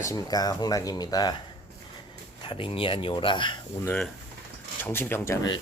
안녕하십니까 홍락입니다. 다름이 아니오라 오늘 정신병자를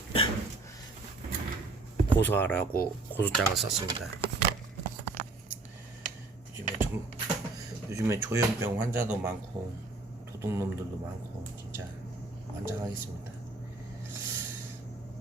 고소하라고 고소장을 썼습니다. 요즘에 정, 요즘에 조현병 환자도 많고 도둑놈들도 많고 진짜 환장하겠습니다.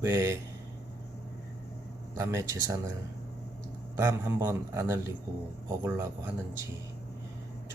왜 남의 재산을 땀 한 번 안 흘리고 먹으려고 하는지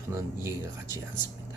저는 이해가 가지 않습니다.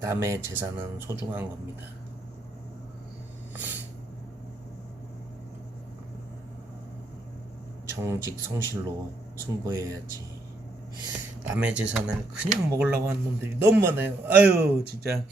남의 재산은 소중한 겁니다. 정직 성실로 승부해야지. 남의 재산을 그냥 먹으려고 하는 놈들이 너무 많아요. 아유, 진짜.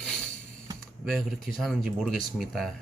왜 그렇게 사는지 모르겠습니다.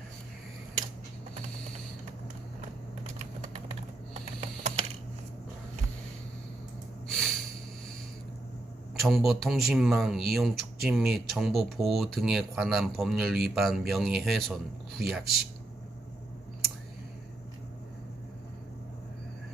정보통신망 이용 촉진 및 정보 보호 등에 관한 법률 위반 명예훼손 구약식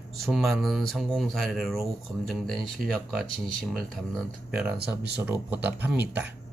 수많은 성공 사례로 검증된 실력과 진심을 담는 특별한 서비스로 보답합니다.